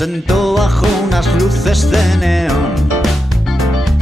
sentó bajo unas luces de neón.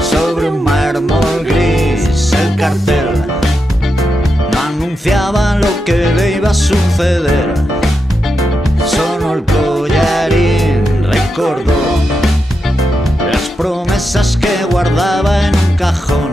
Sobre un mármol gris el cartel no anunciaba lo que le iba a suceder. Sonó el collarín, recordó las promesas que guardaba en un cajón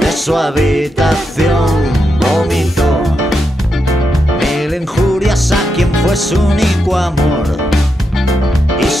de su habitación. Vomitó mil injurias a quien fue su único amor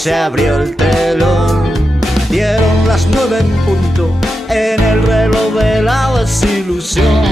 se abrió el telón. Dieron las nueve en punto en el reloj de la desilusión.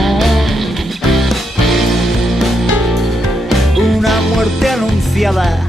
Una muerte anunciada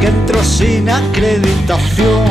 que entró sin acreditación.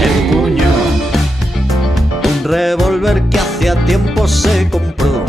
Empuñó un revólver que hacía tiempo se compró,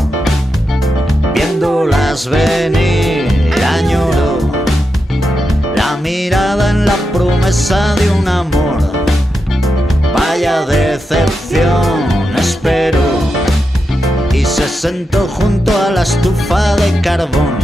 viéndolas venir, de un amor. Vaya decepción, esperó y se sentó junto a la estufa de carbón.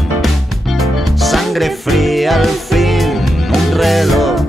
Sangre fría al fin, un reloj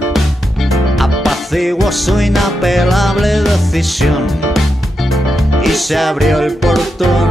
apaciguó su inapelable decisión y se abrió el portón.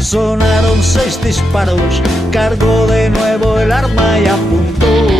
Sonaron seis disparos, cargó de nuevo el arma y apuntó.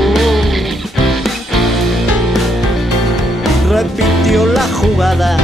Repitió la jugada,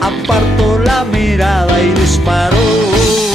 apartó la mirada y disparó.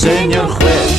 Señor juez,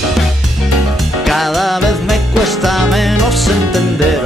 cada vez me cuesta menos entender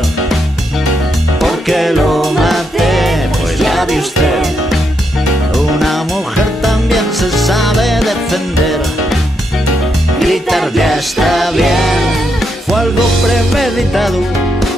por qué lo maté, pues ya vi usted. Una mujer también se sabe defender. Gritar ya está bien, fue algo premeditado.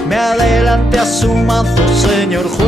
Me adelanté a su mazo, señor juez.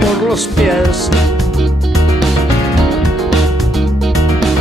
Por los pies.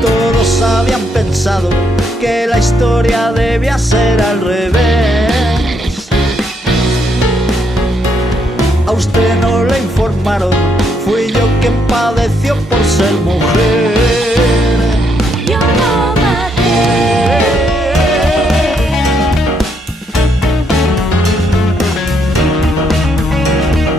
Todos habían pensado que la historia debía ser al revés. A usted no le informaron, fui yo quien padeció por ser mujer.